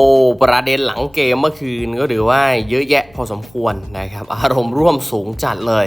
อ้ประเด็นหลังเกมเมื่อคืนก็ถือว่าเยอะแยะพอสมควรนะครับ อารมณ์ร่วมสูงจัดเลย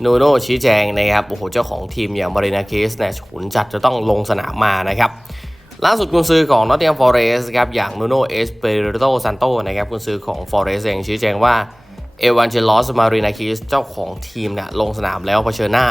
โนโน่ชี้แจงนะครับโอ้โหเจ้าของทีมอย่างมารินาเคสเนี่ยฉุนจัดจะต้องลงสนามมานะครับล่าสุดกุนซือของนอตติ h มฟอเรสครับอย่างนูโนเอสเปริโตซันโตนะครับกุนซือของฟอเรสเองชี้แจงว่าเอวานเจลอสมารินาคิสเจ้าของทีมเนี่ยลงสนามแล้วเผชิญหน้า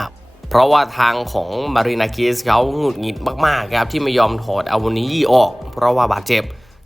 เพราะว่าทางของมารินาคิสเขาหงุดหงิดมากๆครับที่ไม่ยอมถอดอาวานิยี่ออก เพราะว่าบาดเจ็บ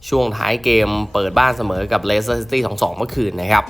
ช่วงท้ายเกมเปิดบ้านเสมอกับเลสเตอร์ซิตี้2-2 เมื่อคืนนะครับ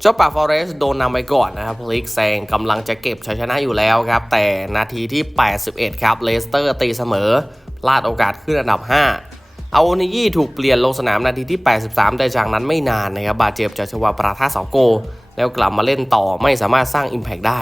เจ้าป่าฟอเรสโดนนำไปก่อนนะครับพลิกแซงกำลังจะเก็บชัยชนะอยู่แล้วครับ แต่นาทีที่ 81 ครับเลสเตอร์ตีเสมอพลาดโอกาสขึ้นอันดับ 5 เอานิยี่ถูกเปลี่ยนลงสนามนาทีที่ 83 แต่จากนั้นไม่นานนะครับบาดเจ็บจากชวาปราท่าเสาโก แล้วกลับมาเล่นต่อไม่สามารถสร้าง Impact ได้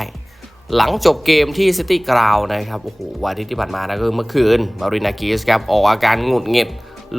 หลังจบเกมที่ซิตี้กราวนะครับโอ้โหวันทิตย์ที่ผ่านมานะคือเมื่อคืนมารินากิสครับออกอาการหงุดหงิด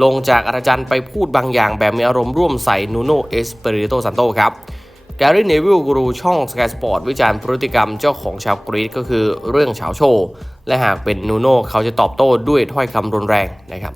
ลงจากอาจารย์ไปพูดบางอย่างแบบมีอารมณ์ร่วมใส่นูโนเอสเปริโตซันโตครับแกรี่เนวิลกูรูช่อง Sky Sport วิจารณ์พฤติกรรมเจ้าของชาวกรีซก็คือเรื่องเฉาโชว์และหากเป็นนูโนเขาจะตอบโต้ด้วยถ้อยคำรุนแรงนะครับ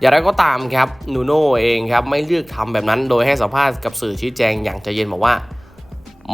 อย่างไรก็ตามครับนูโน่เองครับไม่เลือกทำแบบนั้นโดยให้สัมภาษณ์กับสื่อชี้แจงอย่างใจเย็นบอกว่า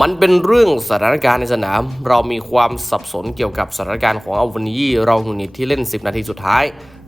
มันเป็นเรื่องสถานการณ์ในสนาม เรามีความสับสนเกี่ยวกับสถานการณ์ของอัลวานีเราหงุดหงิดที่เล่น 10 นาทีสุดท้าย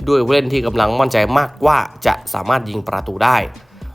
ด้วยผู้เล่นที่กำลังมั่นใจมากว่าจะสามารถยิงประตูได้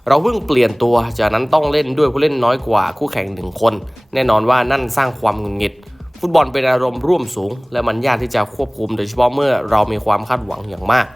เราเพิ่งเปลี่ยนตัว จากนั้นต้องเล่นด้วยผู้เล่นน้อยกว่าคู่แข่งหนึ่งคน แน่นอนว่านั่นสร้างความหงุดหงิด ฟุตบอลเป็นอารมณ์ร่วมสูง และมันยากที่จะควบคุมโดยเฉพาะเมื่อเรามีความคาดหวังอย่างมาก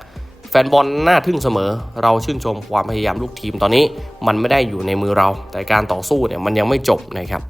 แฟนบอลน่าทึ่งเสมอ เราชื่นชมความพยายามลูกทีมตอนนี้ มันไม่ได้อยู่ในมือเรา แต่การต่อสู้เนี่ยมันยังไม่จบนะครับ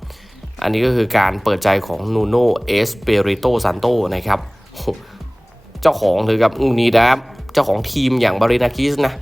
อันนี้ก็คือการเปิดใจของนูโนเอสเปริโตซันโตนะครับ เจ้าของถือกับอูนีดับ เจ้าของทีมอย่างบารินาคิสนะ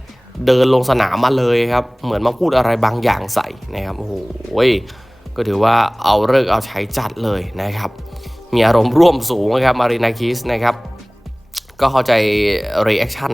เดินลงสนามมาเลยครับ เหมือนมาพูดอะไรบางอย่างใส่นะครับ โอ้โห ก็ถือว่าเอาเลิกเอาใช้จัดเลยนะครับ มีอารมณ์ร่วมสูงนะครับมารินาคิสนะครับ ก็เข้าใจเรีแอคชั่น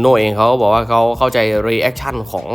โนเองเขาบอกว่าเขาเข้าใจรีแอคชั่นของ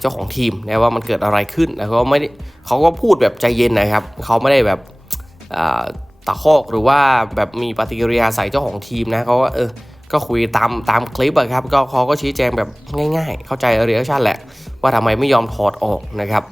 เจ้าของทีมนะว่ามันเกิดอะไรขึ้นนะเขาไม่เขาก็พูดแบบใจเย็นนะครับเขาไม่ได้แบบตะคอกหรือว่าแบบมีปฏิกิริยาใส่เจ้าของทีมนะเขาก็เออก็คุยตามตามคลิปอะครับก็เขาก็ชี้แจงแบบง่ายๆ เข้าใจรีแอคชั่นแหละ ว่าทำไมไม่ยอมถอดออกนะครับ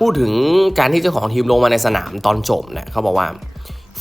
พูดถึงการที่เจ้าของทีมลงมาในสนามตอนจบเนี่ยเขาบอกว่า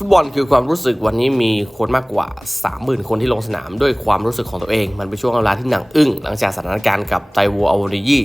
ฟุตบอลคือความรู้สึกวันนี้มีคนมากกว่า 30,000 คนที่ลงสนามด้วยความรู้สึกของตัวเอง มันเป็นช่วงเวลาที่หนังอึ้ง หลังจากสถานการณ์กับไตวัวอวริยี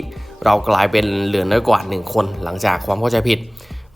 เรากลายเป็นเหลือน้อยกว่า 1 คนหลังจากความเข้าใจผิด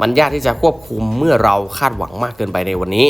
มันยากที่จะควบคุมเมื่อเราคาดหวังมากเกินไปในวันนี้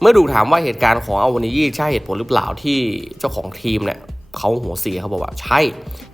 เมื่อดูถามว่าเหตุการณ์ของอวานิยีใช่เหตุผลหรือเปล่าที่เจ้าของทีมเนี่ยเขาหัวเสียเขาบอกว่าใช่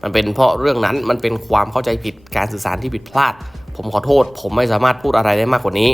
มันเป็นเพราะเรื่องนั้นมันเป็นความเข้าใจผิดการสื่อสารที่ผิดพลาด ผมขอโทษ ผมไม่สามารถพูดอะไรได้มากกว่านี้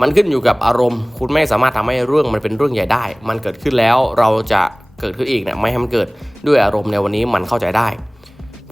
มันขึ้นอยู่กับอารมณ์ คุณไม่สามารถทำให้เรื่องมันเป็นเรื่องใหญ่ได้ มันเกิดขึ้นแล้วเราจะเกิดขึ้นอีกเนี่ยไม่ให้มันเกิดด้วยอารมณ์ในวันนี้มันเข้าใจได้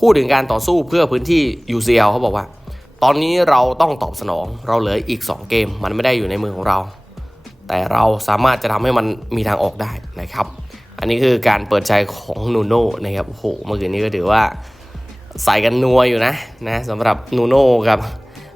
พูดถึงการต่อสู้เพื่อพื้นที่ UCL เขาบอกว่า ตอนนี้เราต้องตอบสนองเราเหลืออีก 2 เกม มันไม่ได้อยู่ในมือของเรา แต่เราสามารถจะทำให้มันมีทางออกได้นะครับ อันนี้คือการเปิดใจของนูโน่นะครับโอ้โหเมื่อคืนนี้ก็ถือว่าใส่กันนัวอยู่นะนะสำหรับนูโน่กับ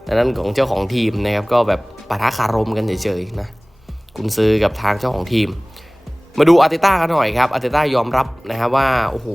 ดังนั้นของเจ้าของทีมนะครับก็แบบปะทะคารมกันเฉยๆนะคุณซื้อกับทางเจ้าของทีม มาดูอาร์เตต้ากันหน่อยครับอาร์เตต้ายอมรับนะครับว่าโอ้โห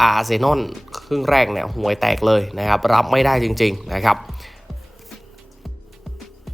อาร์เซนอลครึ่งแรกเนี่ยห่วยแตกเลยนะครับรับไม่ได้จริงๆนะครับ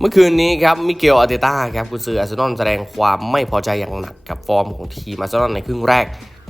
เมื่อคืนนี้ครับมิเกลอาร์เตต้าครับกุนซืออาร์เซนอลแสดงความไม่พอใจอย่างหนักกับฟอร์มของทีมอาร์เซนอลในครึ่งแรก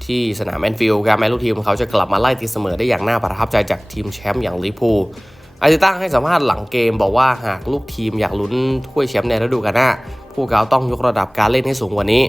ที่สนามแอนฟิลด์ครับแม้ลูกทีมของเขาจะกลับมาไล่ตีเสมอได้อย่างน่าประทับใจจากทีมแชมป์อย่างลิเวอร์พูล อาร์เตต้าให้สัมภาษณ์หลังเกมบอกว่าหากลูกทีมอยากลุ้นถ้วยแชมป์ในฤดูกาลหน้าพวกเขาต้องยกระดับการเล่นให้สูงกว่านี้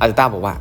อาร์เตต้าบอกว่า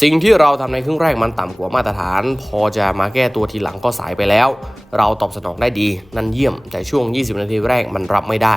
สิ่งที่เราทำในครึ่งแรกมันต่ำกว่ามาตรฐาน พอจะมาแก้ตัวทีหลังก็สายไปแล้ว เราตอบสนองได้ดี นั่นเยี่ยมแต่ช่วง 20 นาทีแรกมันรับไม่ได้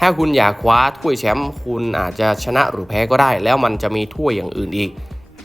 ถ้าคุณอยากคว้าถ้วยแชมป์คุณอาจจะชนะหรือแพ้ก็ได้ แล้วมันจะมีถ้วยอย่างอื่นอีก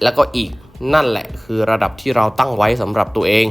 แล้วก็อีกนั่นแหละคือระดับที่เราตั้งไว้สำหรับตัวเอง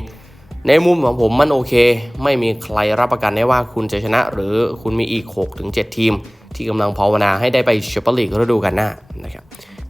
ในมุมของผมมันโอเค ไม่มีใครรับประกันได้ว่าคุณจะชนะ หรือคุณมีอีก 6-7 ทีม ที่กำลังภาวนาให้ได้ไปแชมเปี้ยนลีกฤดูกาลหน้านะครับ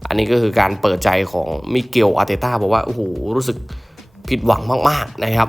อันนี้ก็คือการเปิดใจของมิเกลอาร์เตต้าบอกว่าโอ้โหรู้สึกผิดหวังมาก ๆ นะครับ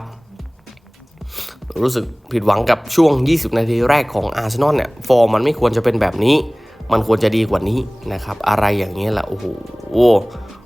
รู้สึกผิดหวังกับช่วง 20 นาทีแรกของอาร์เซนอลเนี่ยฟอร์มมันไม่ควรจะเป็นแบบนี้ มันควรจะดีกว่านี้นะครับ อะไรอย่างนี้ยแหละโอ้โห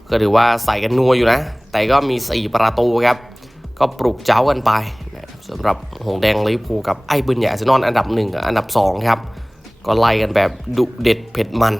ก็ถือว่าใส่กันนัวอยู่นะ แต่ก็มี 4 ประตูครับ ก็ปลุกเจ้ากันไปนะครับสำหรับหงแดงลิเวอร์พูลกับไอ้ปืนใหญ่อาร์เซนอลอันดับหนึ่งกับอันดับสองครับก็ไล่กันแบบดุเด็ดเผ็ดมัน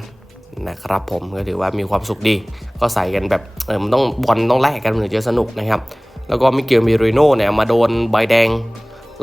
นะครับผมก็ถือว่ามีความสุขดี ก็ใส่กันแบบเออมันต้องบอลต้องแลกกันมันถึงจะสนุกนะครับ แล้วก็มิเกลเมริโน่เนี่ยมาโดนใบแดง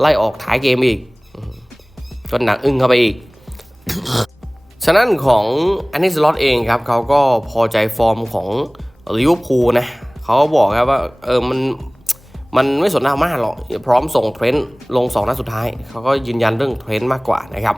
ไล่ออกท้ายเกมอีกก็หนักอึ้งเข้าไปอีก ฉะนั้นของอันนี้สล็อตเองครับเขาก็พอใจฟอร์มของลิเวอร์พูลนะเขาก็บอกครับว่าเออมัน มันไม่สนหน้ามากหรอกพร้อมส่งเทรนด์ลง2นัดสุดท้าย เขาก็ยืนยันเรื่องเทรนด์มากกว่านะครับ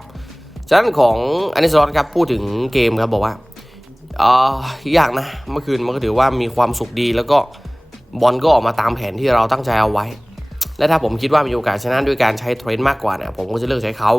ฉะนั้นของอันนี้สลอตครับพูดถึงเกมครับบอกว่าอ่ายากนะเมื่อคืนมันก็ถือว่ามีความสุขดีแล้วก็บอลก็ออกมาตามแผนที่เราตั้งใจเอาไว้ และถ้าผมคิดว่ามีโอกาสชนะด้วยการใช้เทรนด์มากกว่าเนี่ยผมก็จะเลือกใช้เขา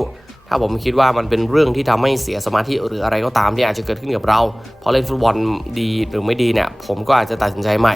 ถ้าผมคิดว่ามันเป็นเรื่องที่ทำให้เสียสมาธิหรืออะไรก็ตามที่อาจจะเกิดขึ้นกับเราพอเล่นฟุตบอลดีหรือไม่ดีเนี่ยผมก็อาจจะตัดสินใจใหม่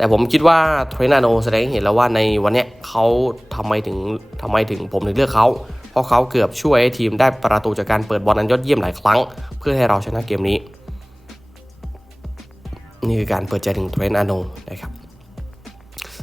แต่ผมคิดว่าเทรนนาโนแสดงให้เห็นแล้วว่าในวันนี้เขาทำไมถึงทำไมถึงผมถึงเลือกเขา เพราะเขาเกือบช่วยให้ทีมได้ประตูจากการเปิดบอลนั้นยอดเยี่ยมหลายครั้ง เพื่อให้เราชนะเกมนี้ นี่คือการเปิดใจถึงเทรนนาโนนะครับ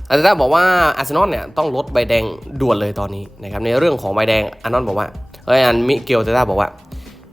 อาร์เตต้าบอกว่าอาร์เซนอลเนี่ยต้องลดใบแดงด่วนเลยตอนนี้นะครับในเรื่องของใบแดงอาร์นอนบอกว่าเอ้ยอันมิเกลอาร์เตต้าบอกว่า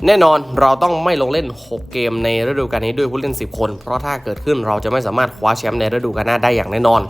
แน่นอนเราต้องไม่ลงเล่น 6 เกมในฤดูกาลนี้ด้วยผู้เล่น 10 คน เพราะถ้าเกิดขึ้นเราจะไม่สามารถคว้าแชมป์ในฤดูกาลหน้าได้อย่างแน่นอน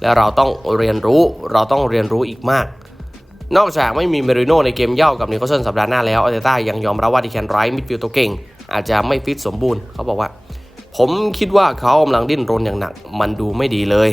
และเราต้องเรียนรู้เราต้องเรียนรู้อีกมาก นอกจากไม่มีเมริโนในเกมเย่ากับนิโคลสันสัปดาห์หน้าแล้วอาร์เตต้ายังยอมรับว่าดิแคนไรท์มิดฟิลด์ตัวเก่ง อาจจะไม่ฟิตสมบูรณ์เขาบอกว่า ผมคิดว่าเขากำลังดิ้นรนอย่างหนัก มันดูไม่ดีเลย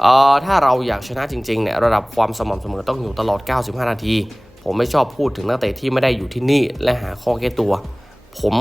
เอ่อถ้าเราอยากชนะจริงๆเนี่ยระดับความสม่ำเสมอต้องอยู่ตลอด 95 นาที ผมไม่ชอบพูดถึงนักเตะที่ไม่ได้อยู่ที่นี่และหาข้อแก้ตัว ผม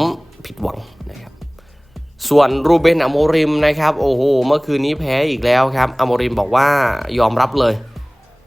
ผิดหวังนะครับ ส่วนรูเบนอโมริมนะครับ โอ้โห เมื่อคืนนี้แพ้อีกแล้วครับอโมริมบอกว่ายอมรับเลย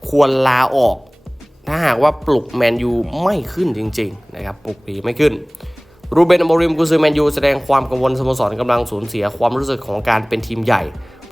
ควรลาออก ถ้าหากว่าปลุกแมนยูไม่ขึ้นจริง ๆ นะครับปลุกดีไม่ขึ้นรูเบนอโมริมกุซือแมนยูแสดงความกังวลสโมสรกำลังสูญเสียความรู้สึกของการเป็นทีมใหญ่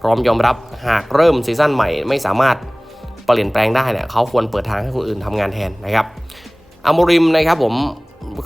พร้อมยอมรับหากเริ่มซีซั่นใหม่ไม่สามารถ เปลี่ยนแปลงได้เนี่ยเขาควรเปิดทางให้คนอื่นทำงานแทนนะครับอโมริมนะครับผม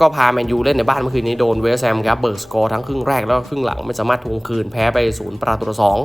ก็พาแมนยูเล่นในบ้านเมื่อคืนนี้โดนเวสแฮมครับเบิร์กสกอร์ทั้งครึ่งแรกแล้วก็ครึ่งหลังไม่สามารถทวงคืนแพ้ไปศูนย์ประตูต่อสอง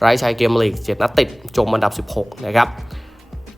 ไร้ชัยเกมลีก7นัดติดจมอันดับ 16 นะครับ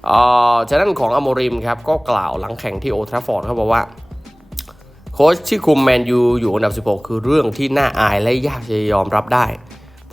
เอ่อจากนั้นของอโมริมครับก็กล่าวหลังแข่งที่โอทราฟอร์ดเขาบอกว่า โค้ชที่คุมแมนยูอยู่อันดับ 16 คือเรื่องที่น่าอายและยากจะยอมรับได้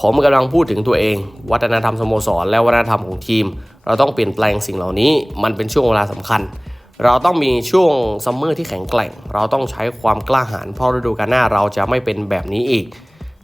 ผมกำลังพูดถึงตัวเอง วัฒนธรรมสโมสร และวัฒนธรรมของทีม เราต้องเปลี่ยนแปลงสิ่งเหล่านี้ มันเป็นช่วงเวลาสำคัญ เราต้องมีช่วงซัมเมอร์ที่แข็งแกร่ง เราต้องใช้ความกล้าหาญเพราะฤดูกาลหน้าเราจะไม่เป็นแบบนี้อีก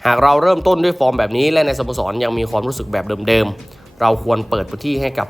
หากเราเริ่มต้นด้วยฟอร์มแบบนี้ และในสโมสรยังมีความรู้สึกแบบเดิมๆ เราควรเปิดพื้นที่ให้กับ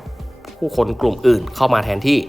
ผู้คนกลุ่มอื่นเข้ามาแทนที่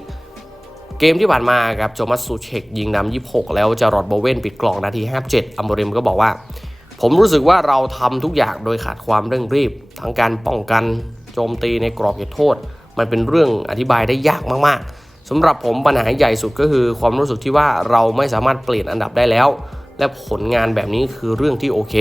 เกมที่ผ่านมาครับโจมัสซูเชกยิงนำ26 แล้วจะรอดโบเวนปิดกล่องนาที 57อัมโบริมก็บอกว่า ผมรู้สึกว่าเราทำทุกอย่างโดยขาดความเร่งรีบ ทั้งการป้องกันโจมตีในกรอบเขตโทษ มันเป็นเรื่องอธิบายได้ยากมากๆสำหรับผมปัญหาใหญ่สุดก็คือ ความรู้สึกที่ว่าเราไม่สามารถเปลี่ยนอันดับได้แล้ว และผลงานแบบนี้คือเรื่องที่โอเค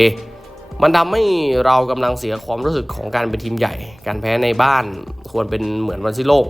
มันทำให้เรากำลังเสียความรู้สึกของการเป็นทีมใหญ่ การแพ้ในบ้านควรเป็นเหมือนวันซิโลก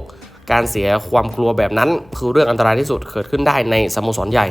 การเสียความกลัวแบบนั้น คือเรื่องอันตรายที่สุดเกิดขึ้นได้ในสโมสรใหญ่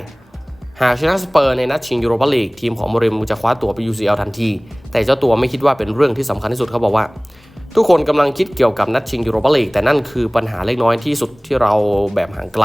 หากชนะสเปอร์ในนัดชิงยูโรปาลีกทีมของโมริมจะคว้าตั๋วไป UCL ทันที แต่เจ้าตัวไม่คิดว่าเป็นเรื่องที่สำคัญที่สุดเขาบอกว่า ทุกคนกำลังคิดเกี่ยวกับนัดชิงยูโรปาลีกแต่นั่นคือปัญหาเล็กน้อยที่สุดที่เราแบบห่างไกล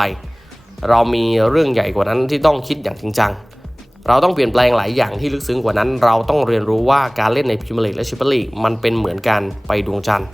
เรามีเรื่องใหญ่กว่านั้นที่ต้องคิดอย่างจริงจังเราต้องเปลี่ยนแปลงหลายอย่างที่ลึกซึ้งกว่านั้น เราต้องเรียนรู้ว่าการเล่นในพรีเมียร์ลีกและแชมเปี้ยนลีกมันเป็นเหมือนการไปดวงจันทร์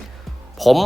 ผม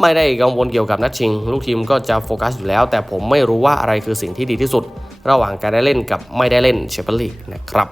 ไม่ได้กังวลเกี่ยวกับนัดชิง ลูกทีมก็จะโฟกัสอยู่แล้ว แต่ผมไม่รู้ว่าอะไรคือสิ่งที่ดีที่สุด ระหว่างการได้เล่นกับไม่ได้เล่นเชมเปี้ยนลีกนะครับ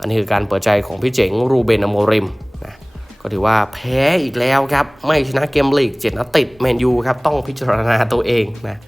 อันนี้คือการเปิดใจของพี่เจ๋งรูเบนอโมริมนะก็ถือว่าแพ้อีกแล้วครับ ไม่ชนะเกมลีกเจ็ดนัดติดแมนยูครับต้องพิจารณาตัวเองนะ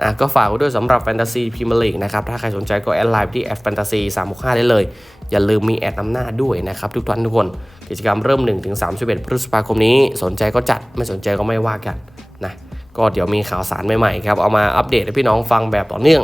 อะก็ฝากไว้ด้วยสำหรับแฟนตาซีพรีเมียร์ลีกนะครับ ถ้าใครสนใจก็แอดไลน์ที่แอดแฟนตาซีสามหกห้าได้เลย อย่าลืมมีแอดนำหน้าด้วยนะครับ ทุกท่านทุกคน กิจกรรมเริ่ม 1 ถึง 31 พฤษภาคมนี้ สนใจก็จัดไม่สนใจก็ไม่ว่ากันนะก็เดี๋ยวมีข่าวสารใหม่ๆครับ เอามาอัปเดตให้พี่น้องฟังแบบต่อเนื่อง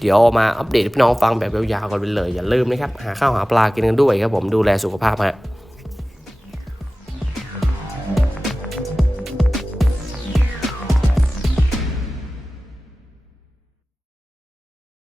เดี๋ยวเอามาอัปเดตให้พี่น้องฟังแบบยาวๆกันไปเลย อย่าลืมนะครับหาข้าวหาปลากินกันด้วยครับผมดูแลสุขภาพฮะ